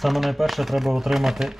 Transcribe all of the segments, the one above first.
Саме найперше треба отримати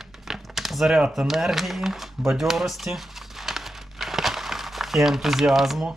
заряд енергії, бадьорості і ентузіазму.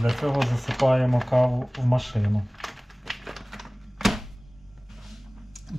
Для цього засипаємо каву в машину.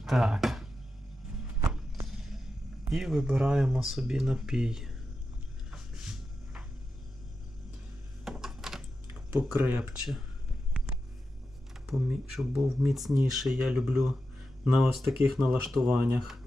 Так. І вибираємо собі напій. Покрепче. Щоб був міцніший, я люблю на ось таких налаштуваннях.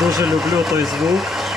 Дуже люблю той звук.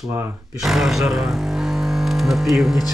Пішла, пішла жара на північ.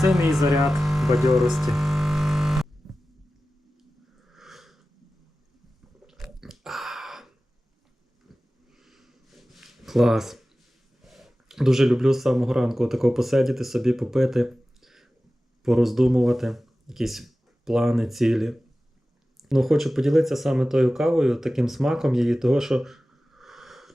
Це мій заряд бадьорості. Клас. Дуже люблю з самого ранку отако посидіти собі, попити, пороздумувати, якісь плани, цілі. Ну, хочу поділитися саме тою кавою, таким смаком її, того що.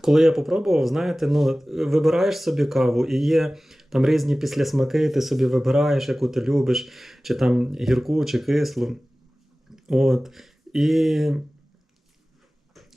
Коли я попробував, знаєте, ну, вибираєш собі каву і є там різні післясмаки, ти собі вибираєш, яку ти любиш, чи там гірку, чи кислу. От. І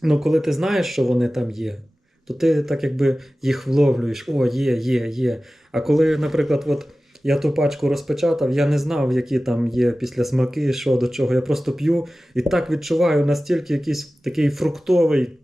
ну, коли ти знаєш, що вони там є, то ти так якби їх вловлюєш. О, є, є, є. А коли, наприклад, от я ту пачку розпечатав, я не знав, які там є після смаки, що до чого. Я просто п'ю і так відчуваю настільки якийсь такий фруктовий,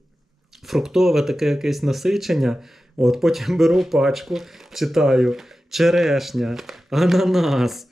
фруктове таке якесь насичення. От Потім беру пачку, читаю черешня, ананас.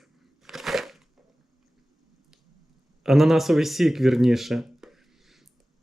Ананасовий сік, вірніше.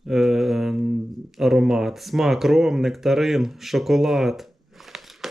Е, аромат, смак, ром, нектарин, шоколад.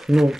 Ну,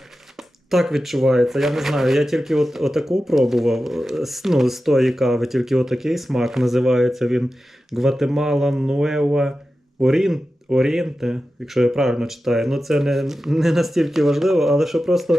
так відчувається. Я не знаю. Я тільки от, отаку пробував. Ну, з тої кави, тільки отакий смак. Називається він Гватемала Нуева Орін, Орієнте, якщо я правильно читаю. Ну, це не, не настільки важливо, але що просто,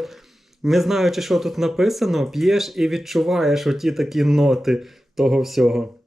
не знаючи, що тут написано, п'єш і відчуваєш оті такі ноти того всього.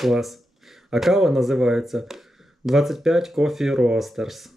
Клас. А кава називається 25 Coffee Roasters.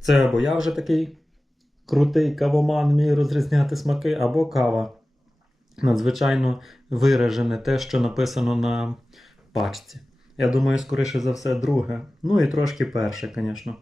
Це або я вже такий крутий кавоман, вмію розрізняти смаки, або кава. Надзвичайно виражене те, що написано на пачці. Я думаю, скоріше за все, друге. Ну і трошки перше, звісно.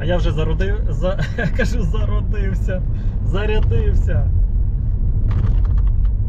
А я вже зародив. За... Я кажу, зародився. Зарядився.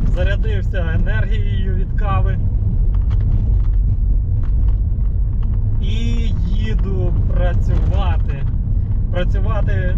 Зарядився енергією від кави. І їду працювати. Працювати,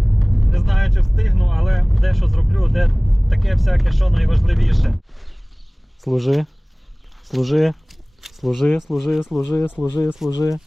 не знаю, чи встигну, але дещо зроблю, де таке всяке, що найважливіше. Служи, служи, служи, служи, служи, служи, служи.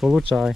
Получай.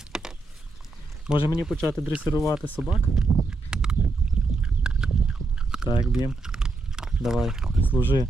Може мені почати дресирувати собак? Так, бім. Давай, служи.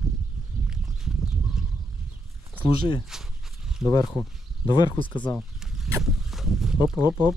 Служи. Доверху. Доверху сказав. Оп, оп, оп.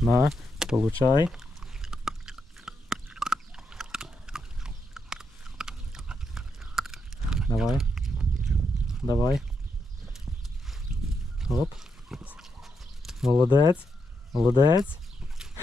На, получай. Давай. Давай. Оп. Молодець. Молодець.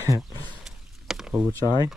Получай.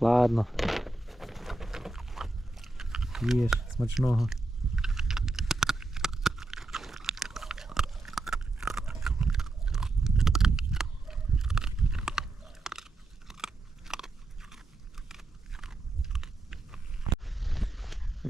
Ладно. Їж, смачного.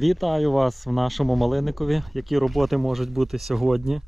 Вітаю вас в нашому Малиникові. Які роботи можуть бути сьогодні,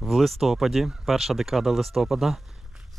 в листопаді, перша декада листопада.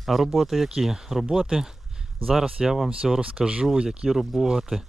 А роботи які? Роботи. Зараз я вам все розкажу, які роботи.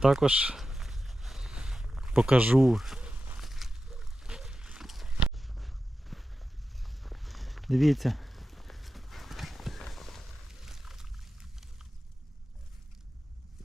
Також покажу. Дивіться.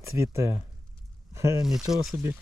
Цвіте. Нічого собі.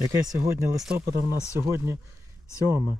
Яке сьогодні листопада в нас сьогодні сьоме,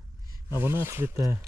а вона цвіте.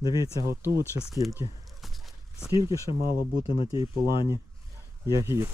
Дивіться, отут ще скільки. Скільки ще мало бути на тій полані ягід,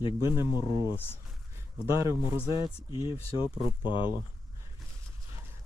якби не мороз. Вдарив морозець і все пропало.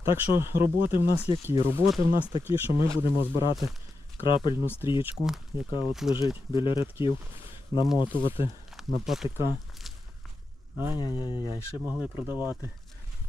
Так що роботи в нас які? Роботи в нас такі, що ми будемо збирати крапельну стрічку, яка от лежить біля рядків, намотувати на патика. Ай-яй-яй, ще могли продавати.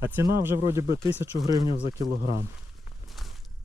А ціна вже вроді би 1000 гривень за кілограм.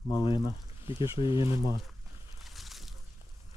Малина. Тільки що її нема.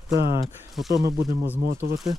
Так, ото ми будемо змотувати.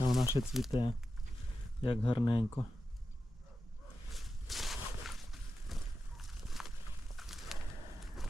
А вона ще цвіте. Як гарненько.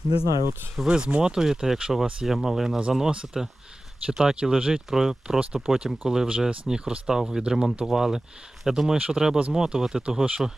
Не знаю, от ви змотуєте, якщо у вас є малина, заносите. Чи так і лежить, просто потім, коли вже сніг розстав, відремонтували. Я думаю, що треба змотувати, того що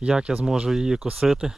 як я зможу її косити,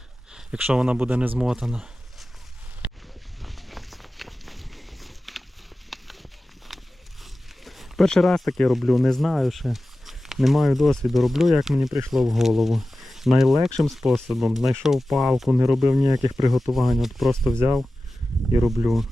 якщо вона буде не змотана. Перший раз таке роблю, не знаю ще. Не маю досвіду, роблю, як мені прийшло в голову. Найлегшим способом знайшов палку, не робив ніяких приготувань, от просто взяв і роблю.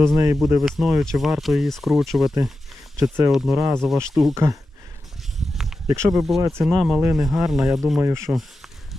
Що з неї буде весною, чи варто її скручувати, чи це одноразова штука. Якщо б була ціна малини гарна, я думаю, що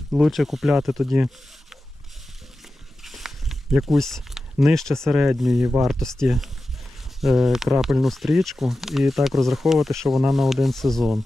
краще купляти тоді якусь нижче середньої вартості е, крапельну стрічку і так розраховувати, що вона на один сезон.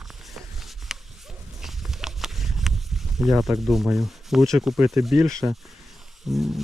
Я так думаю. Лучше купити більше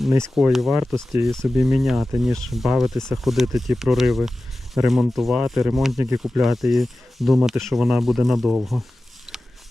низької вартості і собі міняти, ніж бавитися, ходити ті прориви, ремонтувати, ремонтники купляти і думати, що вона буде надовго.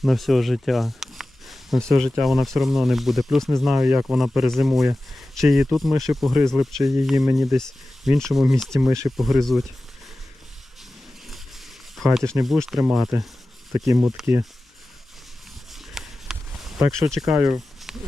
На все життя. На все життя вона все одно не буде. Плюс не знаю, як вона перезимує. Чи її тут миші погризли б, чи її мені десь в іншому місці миші погризуть. В хаті ж не будеш тримати такі мотки. Так що чекаю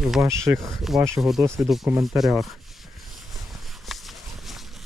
ваших, вашого досвіду в коментарях.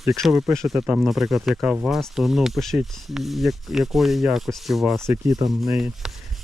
Якщо ви пишете там, наприклад, яка у вас, то ну пишіть, як, якої якості у вас, які там неї,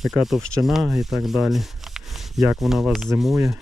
яка товщина і так далі. Як вона у вас зимує.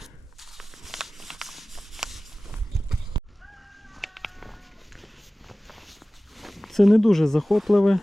Це не дуже захопливе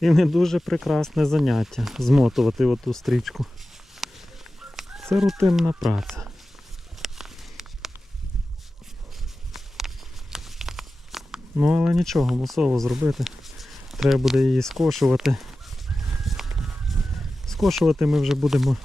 і не дуже прекрасне заняття змотувати оту стрічку. Це рутинна праця. Ну але нічого, мусово зробити. Треба буде її скошувати. Скошувати ми вже будемо.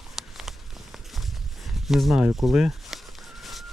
Не знаю коли.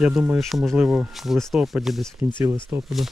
Я думаю, що можливо в листопаді, десь в кінці листопада.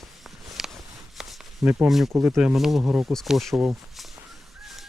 Не пам'ятаю, коли то я минулого року скошував.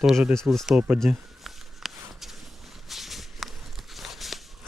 Теж десь в листопаді.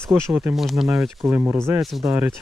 Скошувати можна навіть коли морозець вдарить.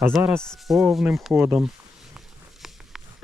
А зараз повним ходом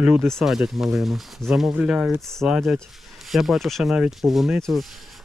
люди садять малину. Замовляють, садять. Я бачу, ще навіть полуницю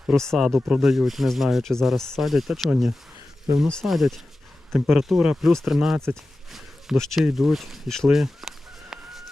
розсаду продають. Не знаю, чи зараз садять, та чого ні. Певно садять. Температура плюс 13. Дощі йдуть, йшли.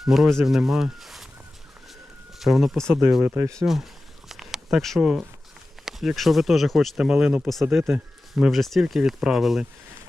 Морозів нема. Певно посадили та й все. Так що, якщо ви теж хочете малину посадити, ми вже стільки відправили.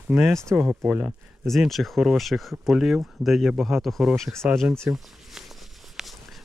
Не з цього поля, з інших хороших полів, де є багато хороших саджанців.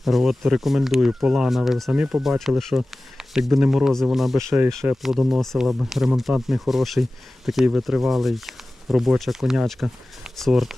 От рекомендую полана. Ви самі побачили, що якби не морози, вона би ще і ще плодоносила б. Ремонтантний хороший, такий витривалий, робоча конячка, сорт.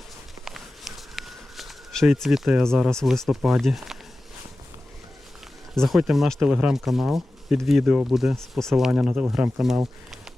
Ще й цвіте зараз в листопаді. Заходьте в наш телеграм-канал. Під відео буде посилання на телеграм-канал.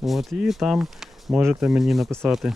От, і там можете мені написати.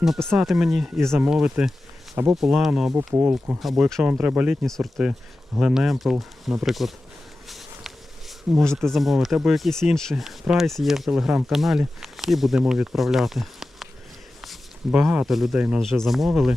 Написати мені і замовити або полану, або полку, або якщо вам треба літні сорти, гленемпел, наприклад, можете замовити, або якісь інші. Прайс є в телеграм-каналі і будемо відправляти. Багато людей нас вже замовили.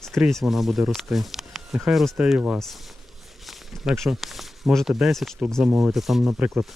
Скрізь вона буде рости. Нехай росте і вас. Так що можете 10 штук замовити. Там, наприклад,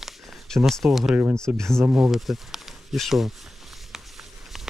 чи на 100 гривень собі замовити. І що?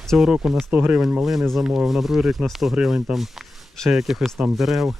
Цього року на 100 гривень малини замовив, на другий рік на 100 гривень там ще якихось там дерев.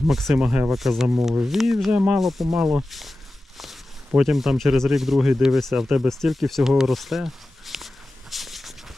Максима Гевака замовив. І вже мало помало. Потім там через рік другий дивишся, а в тебе стільки всього росте.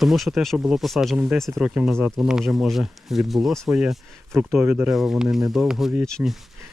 Тому що те, що було посаджено 10 років назад, воно вже може відбуло своє. Фруктові дерева вони недовговічні.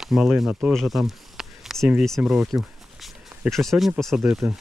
Малина теж там 7-8 років. Якщо сьогодні посадити,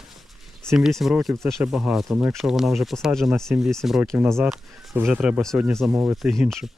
7-8 років це ще багато. Ну якщо вона вже посаджена 7-8 років назад, то вже треба сьогодні замовити іншу.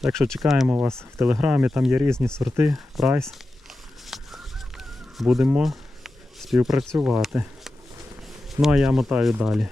Так що чекаємо вас в телеграмі, там є різні сорти, прайс. Будемо співпрацювати. Ну а я мотаю далі.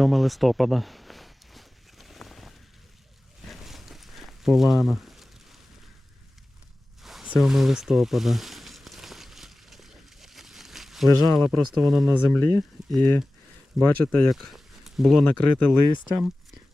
7 листопада. Полана. 7 листопада. Лежала просто воно на землі і бачите, як було накрите листям,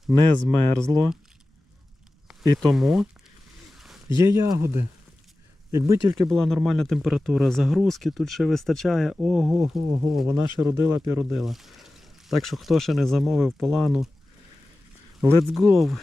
не змерзло. І тому є ягоди. Якби тільки була нормальна температура загрузки, тут ще вистачає. Ого-го-го, вона ще родила піродила. Так що хто ще не замовив полану, let's go!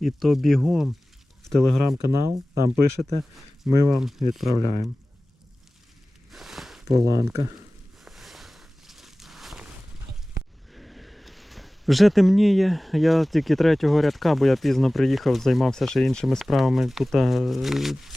І то бігом в телеграм-канал, там пишете, ми вам відправляємо. Поланка. Вже темніє, я тільки третього рядка, бо я пізно приїхав, займався ще іншими справами. Тут а,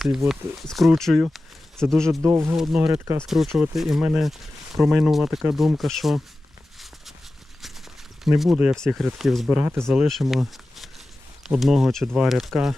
ці от скручую. Це дуже довго одного рядка скручувати, і в мене промайнула така думка, що не буду я всіх рядків збирати, залишимо одного чи два рядка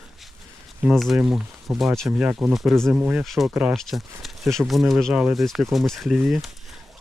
на зиму. Побачимо, як воно перезимує, що краще. Чи щоб вони лежали десь в якомусь хліві,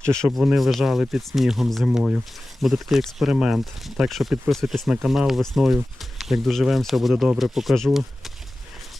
чи щоб вони лежали під снігом зимою. Буде такий експеримент. Так що підписуйтесь на канал весною. Як доживемося, буде добре, покажу,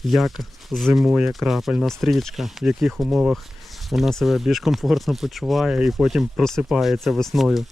як зимує крапельна стрічка, в яких умовах вона себе більш комфортно почуває і потім просипається весною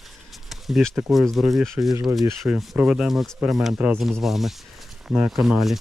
більш такою здоровішою і жвавішою. Проведемо експеримент разом з вами на каналі.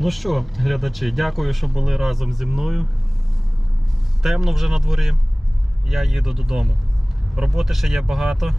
Ну що, глядачі, дякую, що були разом зі мною. Темно вже на дворі. Я їду додому. Роботи ще є багато.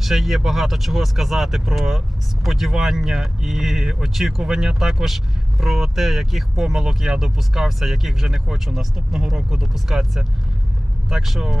Ще є багато чого сказати про сподівання і очікування. Також про те, яких помилок я допускався, яких вже не хочу наступного року допускатися. Так що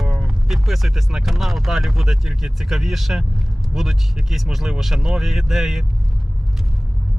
підписуйтесь на канал, далі буде тільки цікавіше. Будуть якісь, можливо, ще нові ідеї.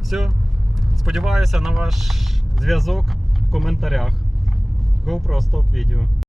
Все. Сподіваюся на ваш зв'язок в коментарях. GoPro стоп відео.